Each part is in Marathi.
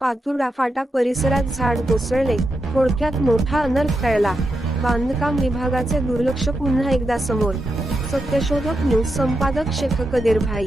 पातुर्डा फाटा परिसरात झाड कोसळले. थोडक्यात मोठा अनर्थ कळला बांधकाम विभागाचे दुर्लक्ष पुन्हा एकदा समोर. सत्यशोधक न्यूज संपादक शेख कदीर भाई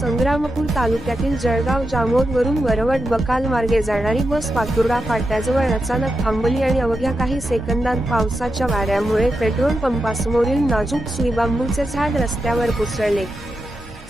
संग्रामपूर तालुक्यातील जळगाव जामोद वरून वरवट बकाल मार्गे जाणारी बस पातुर्डा फाट्याजवळ अचानक थांबली आणि अवघ्या काही सेकंदात पावसाच्या वाऱ्यामुळे पेट्रोल पंपासमोरील नाजूक सुईबांबूचे झाड रस्त्यावर कोसळले.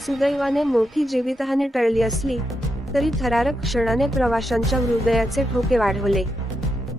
सुदैवाने मोठी जीवितहानी टळली असली तरी थरारक क्षणाने प्रवाशांच्या हृदयाचे ठोके वाढवले.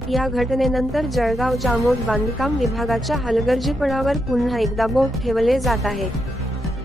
या घटनेनंतर जळगाव जामोद बांधकाम विभागाच्या हलगर्जीपणावर पुन्हा एकदा बोट ठेवले जात आहे.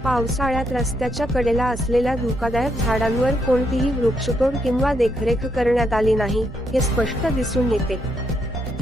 पावसाळ्यात रस्त्याच्या कडेला असलेल्या धोकादायक झाडांवर कोणतीही वृक्षतोड किंवा देखरेख करण्यात आली नाही हे स्पष्ट दिसून येते.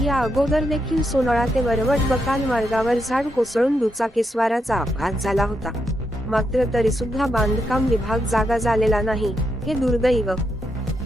या अगोदर देखील सोनाळा ते वरवट बकाल मार्गावर झाड कोसळून दुचाकीस्वाराचा अपघात झाला होता. मात्र तरी सुद्धा बांधकाम विभाग जागा झालेला नाही हे दुर्दैव.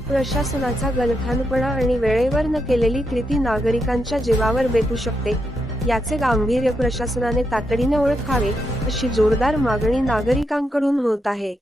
प्रशासनाचा गलथानपणा आणि वेळेवर न केलेली कृती नागरिकांच्या जीवावर बेतू शकते याचे गांभीर्य प्रशासनाने तातडीने ओळखावे अशी जोरदार मागणी नागरिकांकडून होत आहे.